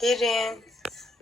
Derin,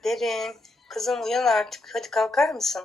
derin. Kızım uyan artık. Hadi kalkar mısın?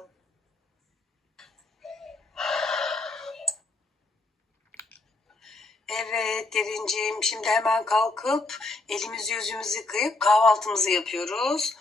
Evet Derinciğim şimdi hemen kalkıp elimizi yüzümüzü yıkayıp kahvaltımızı yapıyoruz.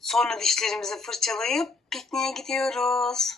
Sonra dişlerimizi fırçalayıp pikniğe gidiyoruz.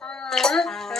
Nam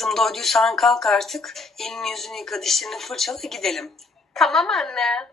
Kızım doyduysan kalk artık. Elini yüzünü yıka dişlerini fırçala gidelim. Tamam anne.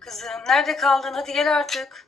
Kızım nerede kaldın? Hadi gel artık.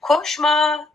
Koşma.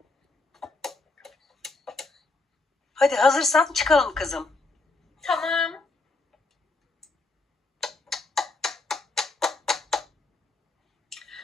Hadi hazırsan çıkalım kızım. Tamam.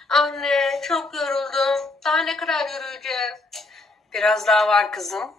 Anne çok yoruldum. Daha ne kadar yürüyeceğiz? Biraz daha var kızım.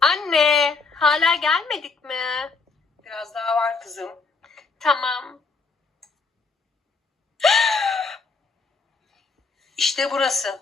Anne hala gelmedik mi? Biraz daha var kızım. Tamam. İşte burası.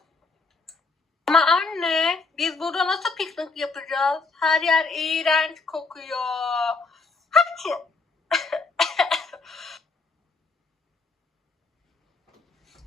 Ama anne biz burada nasıl piknik yapacağız? Her yer iğrenç kokuyor. Hapçı.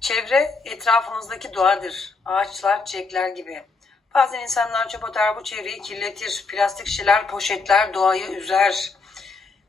Çevre etrafımızdaki doğadır. Ağaçlar, çiçekler gibi. Bazen insanlar çöp atar bu çevreyi kirletir. Plastik şişeler, poşetler doğayı üzer.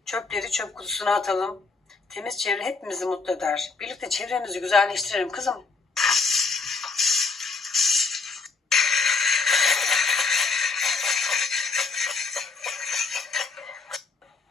Çöpleri çöp kutusuna atalım. Temiz çevre hepimizi mutlu eder. Birlikte çevremizi güzelleştirelim kızım.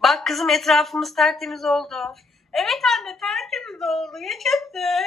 Bak kızım etrafımız tertemiz oldu. Evet anne tertemiz oldu. Yaşasın.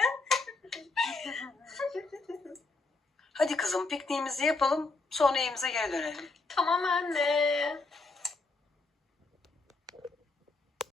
Hadi kızım pikniğimizi yapalım sonra evimize geri dönelim. tamam anne.